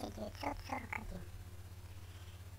1941.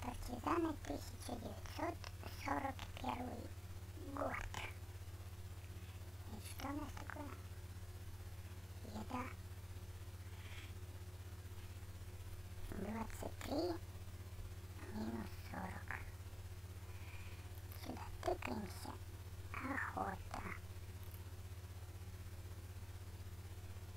Партизаны 1941 год.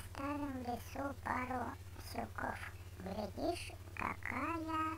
В лесу пару силков. Глядишь, какая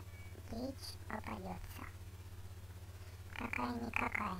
дичь попадется. Какая-никакая.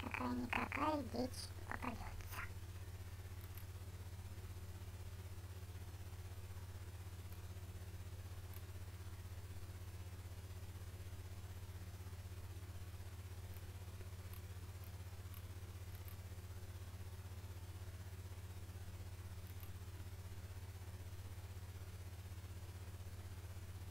Какая-никакая дичь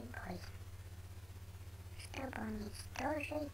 бой, чтобы уничтожить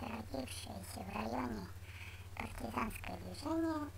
зародившееся в районе партизанское движение,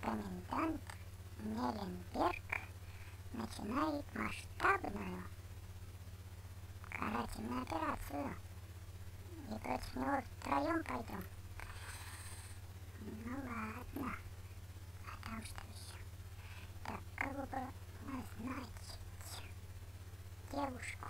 комендант Меленберг начинает масштабную карательную операцию. И против него втроем пойдем. Ну ладно. А там что еще? Так, кого бы назначить? Девушку.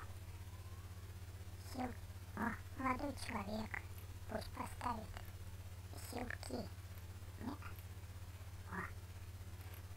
Сил... О, молодой человек. Пусть поставит силки. Нет. О,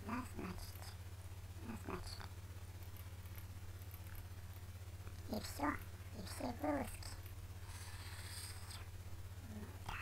назначить. Назначили. И все. И все вылазки. Да.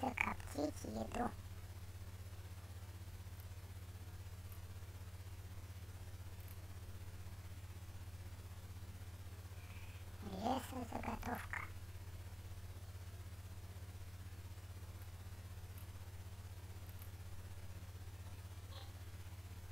За- еду. Лесозаготовка.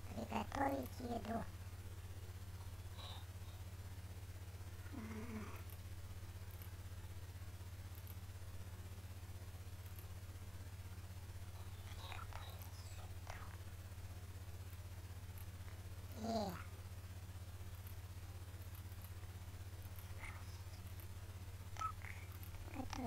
Приготовить еду.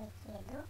Приготовить еду.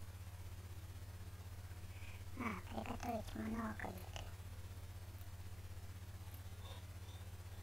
А, приготовить много еды.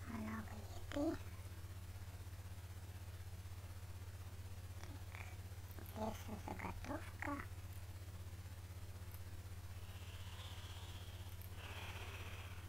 Много еды. Лесозаготовка.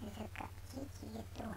Закоптить еду.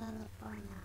Я не понял.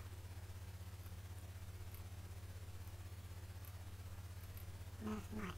Назначить.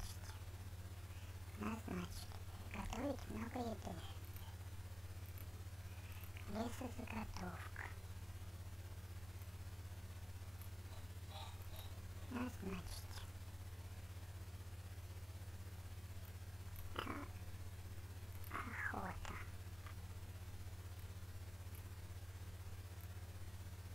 Назначить. Готовить много еды. Лесозаготовка. Назначить.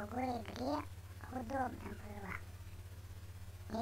Другой игре удобно было.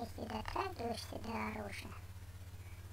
Если дотрагиваешься до оружия,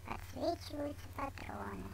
подсвечиваются патроны.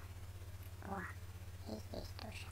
О, и здесь тоже.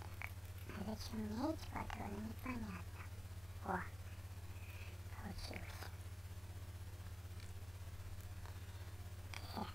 Так, а зачем мне эти патроны, непонятно. О, получилось. Так.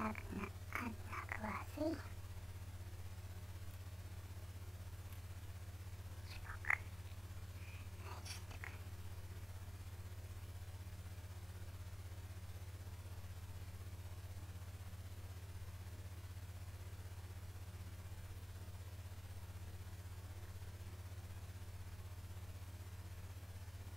Одно, одноглазый. Чпок. Значит, так.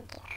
Люгер.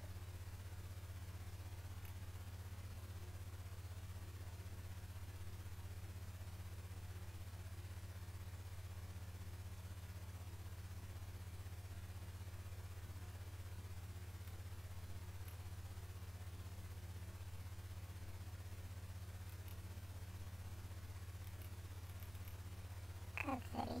Эр,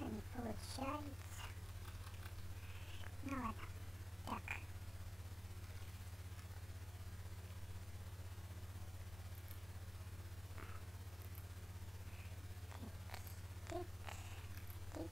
не получается. Ну ладно, так. Тик, тик, тик, тик.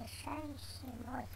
Решающий бой.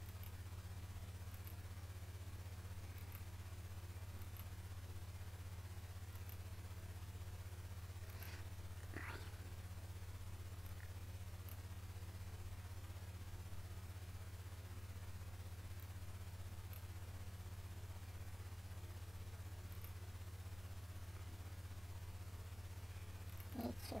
Ничего.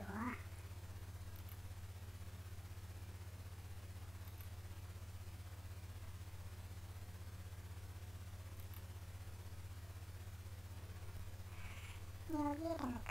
Не уверена, конечно,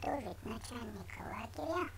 уничтожить начальника лагеря,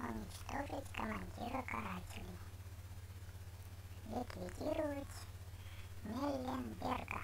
уничтожить командира карателей, ликвидировать Мелленберга.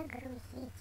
Загрузить.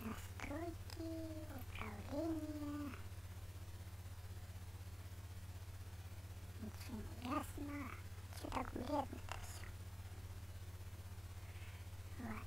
Настройки, управление. Ничего не ясно. Что так бледно-то все? Ладно.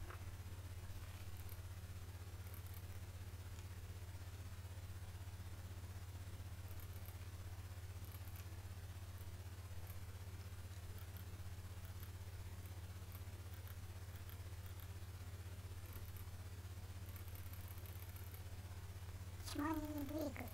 Почему они не двигаются?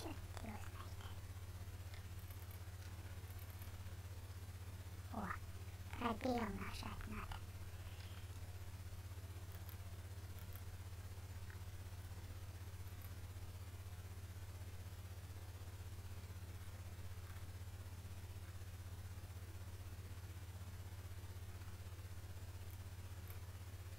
Черт его знает. О, пробел нажать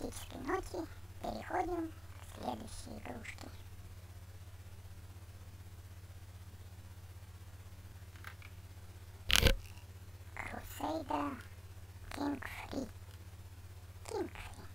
оптимистической ноте переходим к следующей игрушке. Crusader King Free. King Free.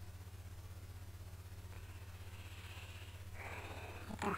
Это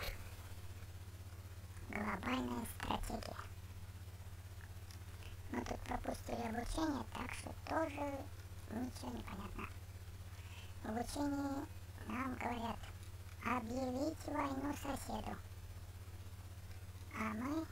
глобальная стратегия. Мы тут пропустили обучение, так что тоже ничего не понятно. В обучении нам говорят объявить войну соседу. А мы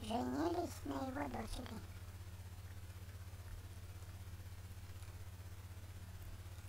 женились на его дочери.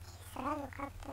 И сразу как-то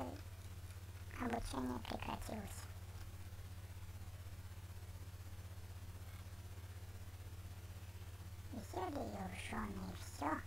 обучение прекратилось. Взяли ее жены и все.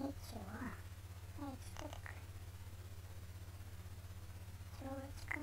Ничего. Эй, что такое? Тёлочка.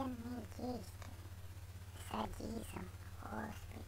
Военные действия. Садизм. Господи.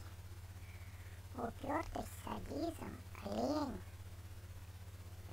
Упертость, садизм, лень.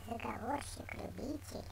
Заговорщик-любитель.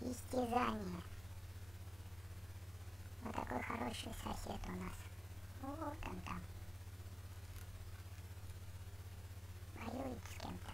Истязание. Вот такой хороший сосед у нас. Вот он там. Воюет с кем-то.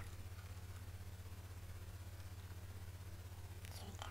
Чё это?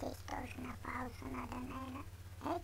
Здесь тоже на паузу надо, наверное. Эть.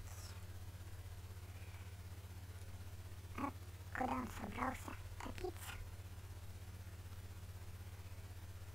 А куда он собрался? Топиться?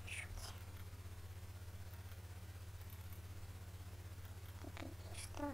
Шуть. Так и что?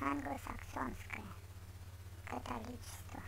Англосаксонское католичество.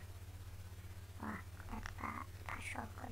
О, куда-то по- пошел куда-то.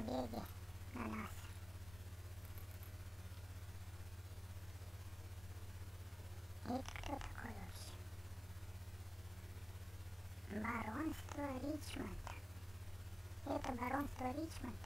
Набеги на нас. Это кто такой вообще? Баронство Ричмонд. Это баронство Ричмонд.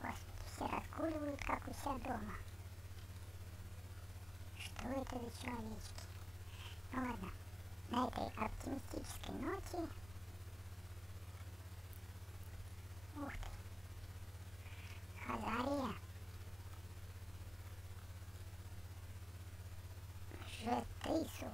Господи, все разгуливают, как у себя дома. Что это за человечки? Ну ладно, на этой оптимистической ноте... Ух ты. Хазария. Жетысу.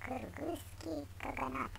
Кыргызский каганат.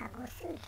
Агусыль.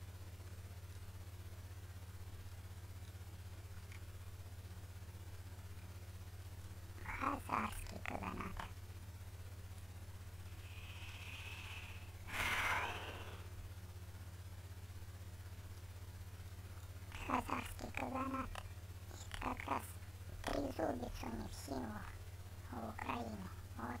любится мне символ Украины. Вот.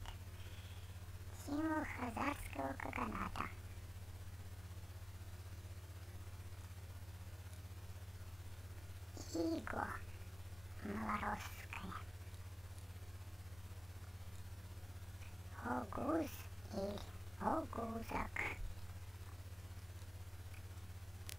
Символ хазарского каганата. Иго малоросское. Огуз или огузок.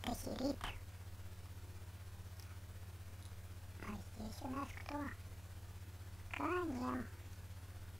Катерит. А здесь у нас кто? Канем.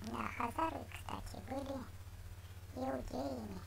Да, хазары, кстати, были иудеями.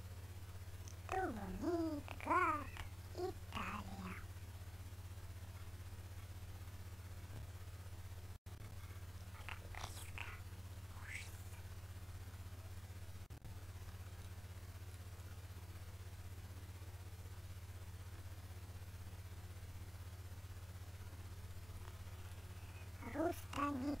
Рустанит,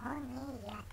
Омеят. История.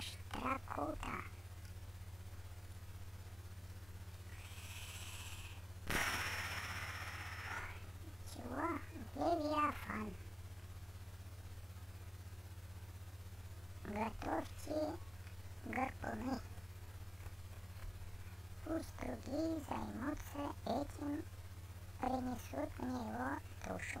Принесут мне его душу.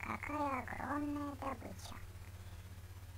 Какая огромная добыча.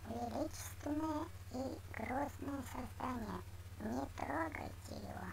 Величественное и грозное создание. Не трогайте его.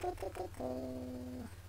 Ты-ты-ты-ты.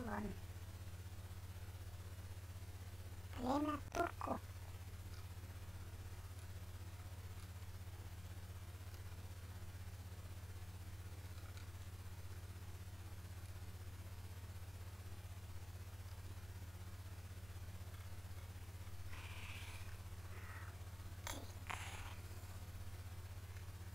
берет в полон. Племя Турку.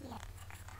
Герцогство.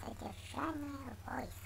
Содержание войск.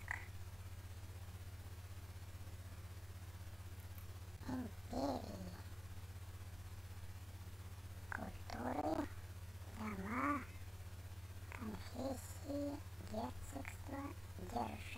gosh.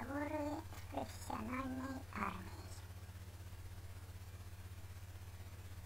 Переговоры с профессиональной армией.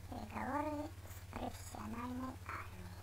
Переговоры с профессиональной армией.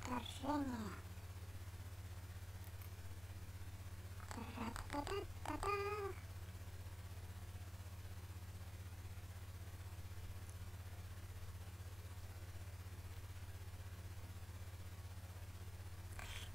Вторжение. Та-та-та-та-та.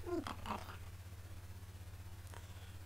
Ну и так далее.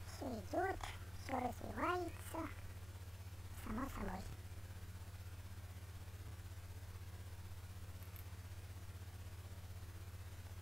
Все идет, все развивается, собой.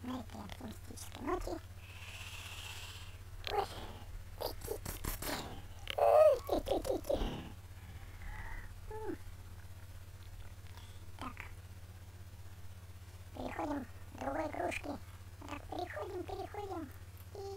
На этой оптимистической ноте. Ой. Так. Переходим к другой игрушке. Так, переходим, переходим. И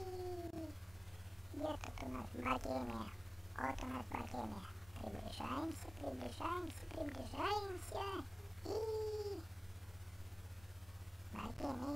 где тут у нас Богемия? Вот у нас Богемия приближаемся, приближаемся, приближаемся. И... Богиня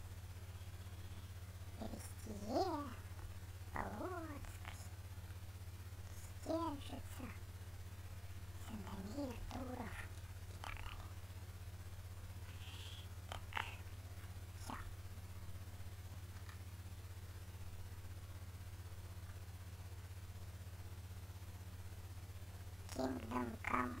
Kingdom Come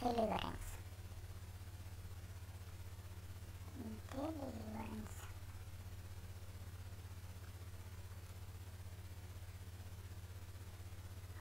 Deliverance. Deliverance.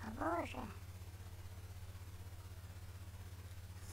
О боже!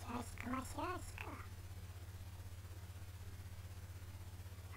Сяська-масяська.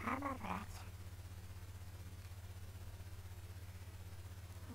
Обобрать.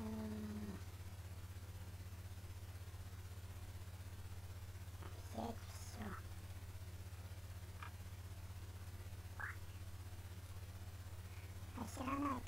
М, Взять все. А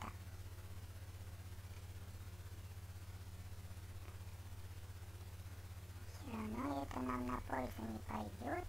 все все равно это нам на пользу не пойдет.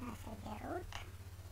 Нас уберут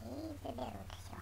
и заберут все.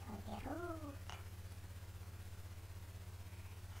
Все берут.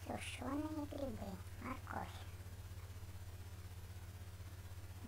Сушеные грибы, морковь.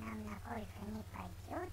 Нам на пользу не пойдет.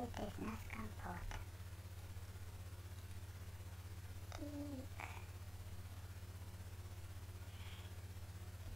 Из нас компот.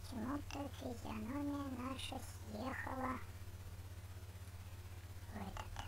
Почему-то физиономия наша съехала в этот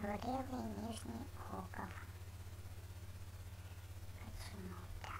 в левый нижний угол. Почему-то.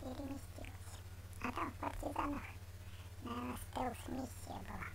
Переместилась. А там в партизанах, наверное, стелс-миссия была.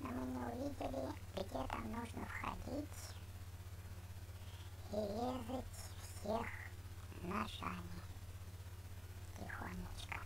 Но мы не увидели, где там нужно входить и резать всех ножами. Тихонечко.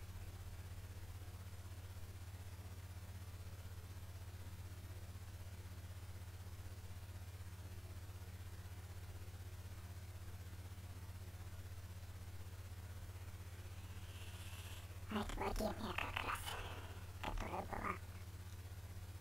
А это Богемия как раз, которая была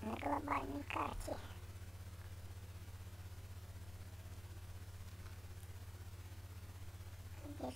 на глобальной карте.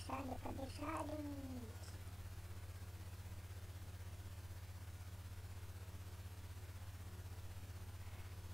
Побежали, побежали.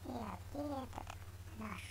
И а где этот наш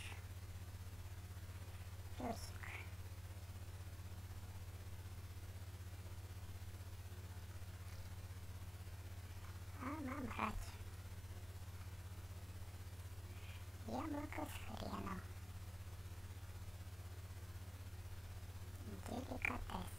песик? Обобрать. Яблоко с хреном. Деликатес.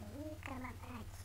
И обобрать.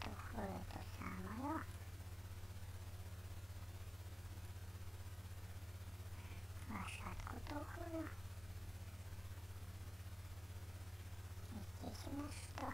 Тухлую ту самую. Лошадку тухлую. И здесь у нас что?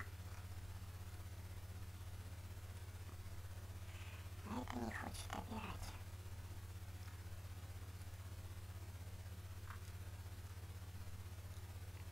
А это не хочет обирать.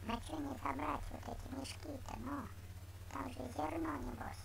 На что не забрать вот эти мешки-то, ну? Там же зерно, небось.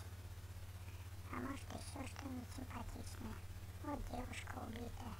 А может еще что-нибудь симпатичное. Вот девушка убитая.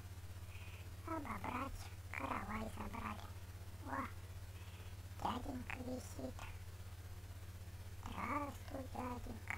Обобрать, каравай забрали. О, дяденька висит. Здравствуй, дяденька.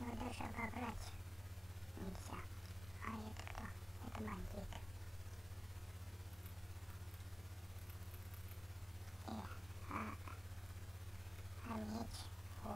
Его даже обобрать нельзя. А это кто? Это бандит. Э, а, а меч? О.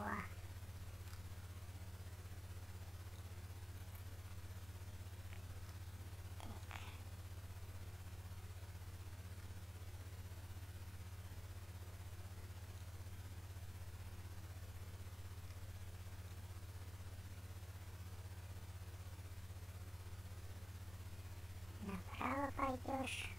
Так. Найдешь.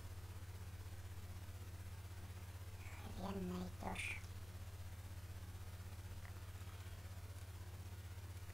Хрен найдешь.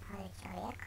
Молодой человек.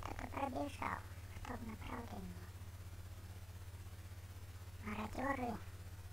Кто-то пробежал в том направлении. Мародеры.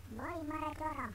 Бой мародерам.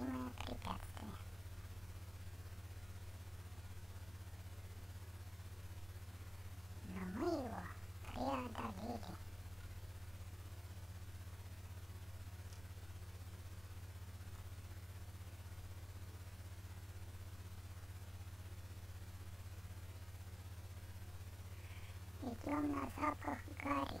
Идем на запах гари.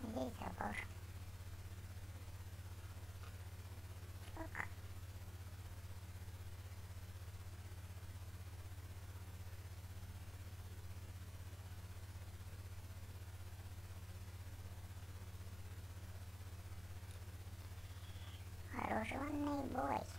Здесь забор. Ок. Вооруженный бой.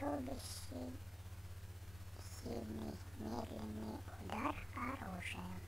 Рубящий сильный медленный удар оружием.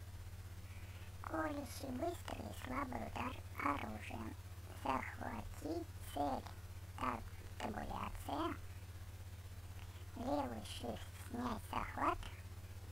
Колющий быстрый слабый удар оружием. Захватить цель. Так, табуляция. Левый shift снять захват.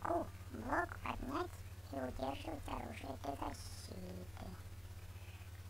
Q блок поднять и удерживать оружие для защиты.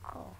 Q.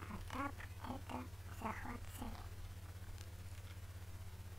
А тап это захват цели.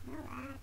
Ну ладно.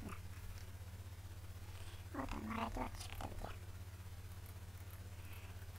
Вот он, мародерчик-то где.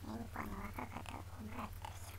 Я не поняла, как это убрать-то все.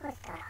Вот здорово.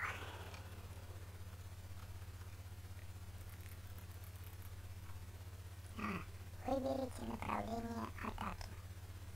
А, выберите направление атаки,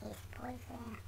используя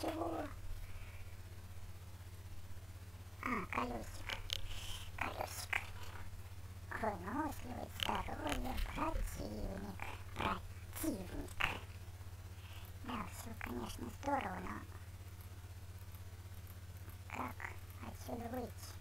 чего? А, колесик. Колесик. Выносливый, здоровье, противник. Противник. Да, все, конечно, здорово, но как отсюда выйти?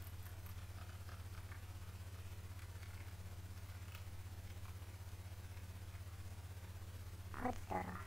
Вот здорово.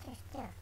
Что ж делать, а? Все,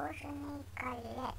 кожаный колет.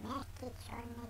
Мягкий черный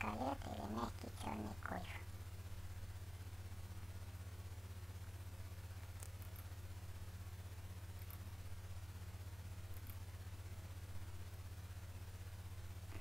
калет или мягкий черный кольф.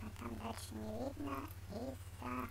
Но там дальше не видно из-за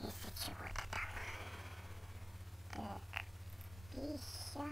из-за чего-то там. Так, пища.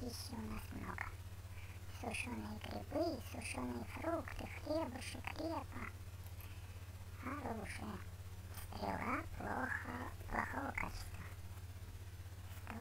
Пищи у нас много. Сушеные грибы, сушеные фрукты, хлебушек, хлеба. Оружие. Стрела плохо, плохого качества. Сто,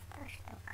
сто штук.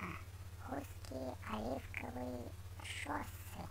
А, узкие оливковые шоссы,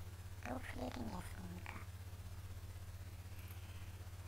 туфли ремесленника.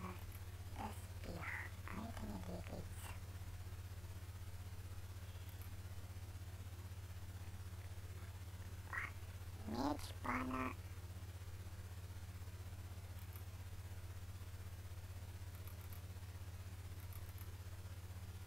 А, Доспех, а это не двигается. Меч пана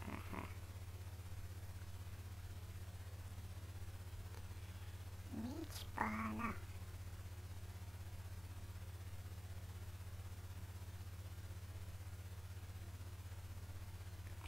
Ага. Меч пана.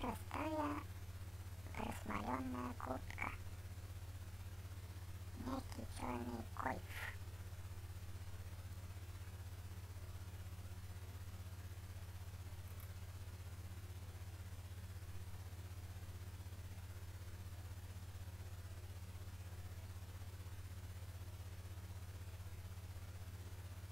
Простая просмоленная куртка. Мягкий черный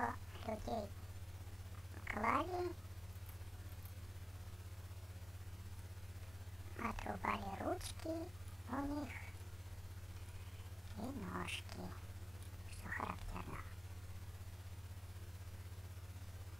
колесо людей клали, отрубали ручки у них и ножки, что характерно.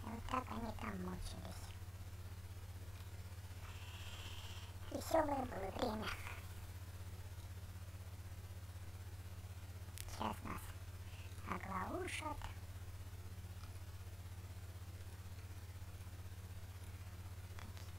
И вот так они там мучились. Веселое было время. Сейчас нас оглаушат.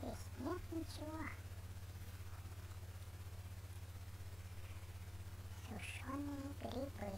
Так здесь нет ничего. Сушеные грибы.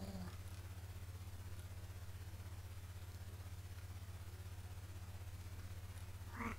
О,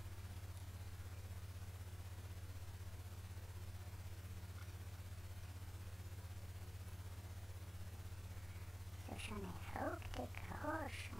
сушеные фрукты, груши. Так.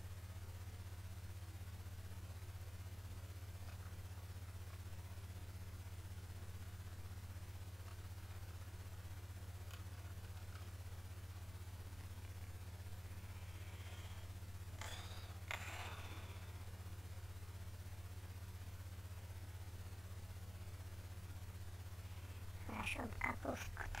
Хорошо бы капустку-то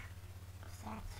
взять.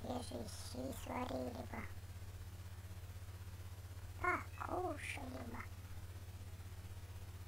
Свежие щи сварили бы. Покушали бы.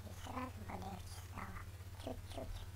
И сразу бы легче стало. Чуть-чуть.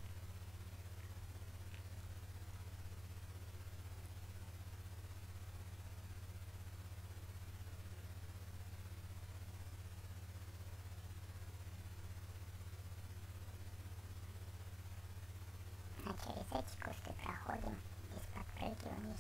А через эти кусты проходим без подпрыгиваний.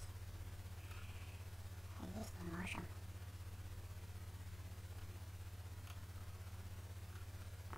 А здесь не можем.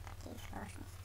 Такие сложности.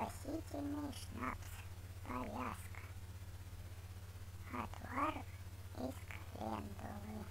спасительный шнапс, повязка, отвар из календулы.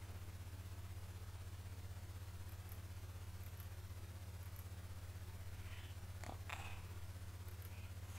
Так,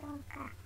сумка.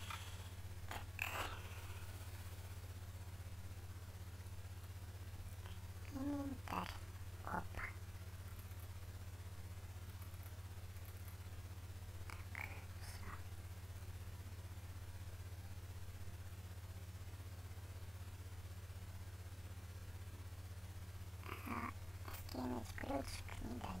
Ручки, да.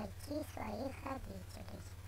найти своих родителей.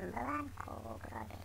Бланку угробили.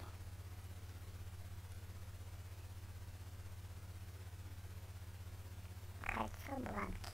Кольцо Бланки.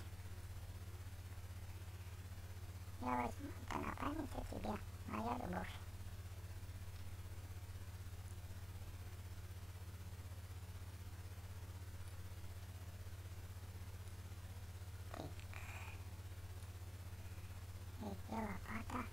Я возьму это на память о тебе, моя любовь. Так. И где лопата?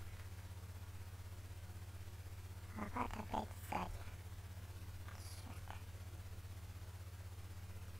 Лопата опять сзади. Черт.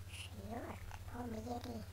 Черт, побери. А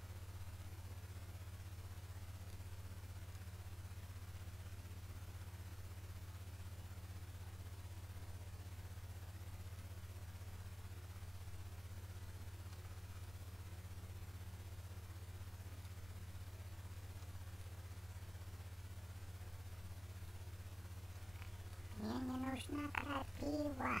нужна крапива.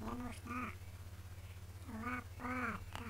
Мне нужна лопата.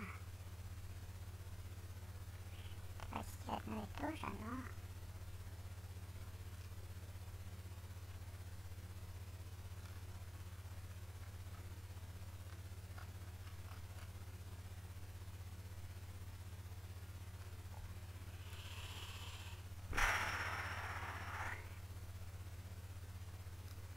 Почти одно и то же, но...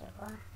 喜欢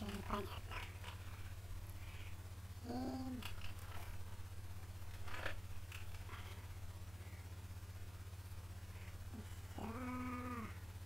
Все непонятно. И...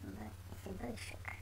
За... б- Сбышек.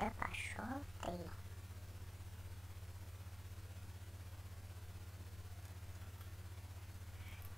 Да пошел ты.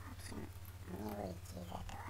В общем, не выйти из этого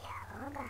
диалога.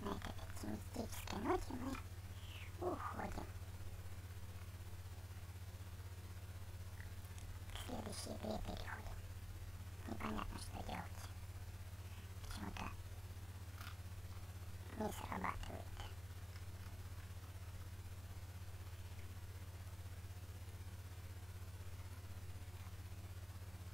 На этой оптимистической ноте мы уходим. к следующей игре переходим. Непонятно, что делать. Почему-то не срабатывает.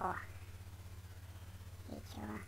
О! И чего?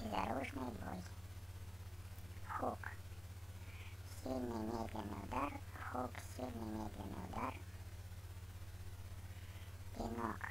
Безоружный бой. Хук. Сильный медленный удар. Хук. Сильный медленный удар. Пинок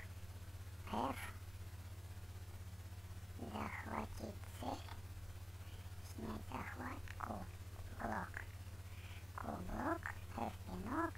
F. Захватить цель. Снять захват Q. Блок. Q блок. F пинок.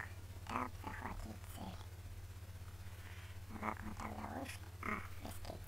Тап захватить цель. А как мы тогда вышли? А, escape.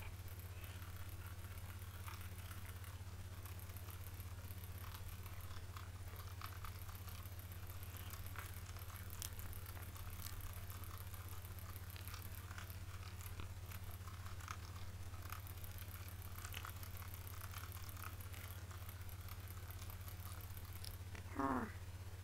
О,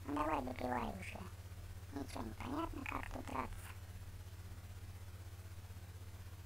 ну давай добивай уже. Ничего не понятно, как тут драться.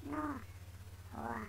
Но, о,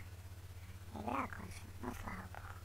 игра кончена, ну слава богу.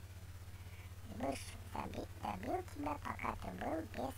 Заби- добил тебя, пока ты был без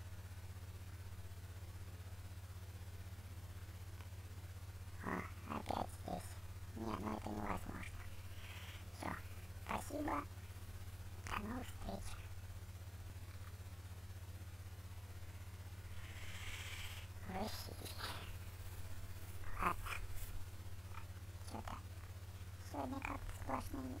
personal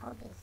hobbies.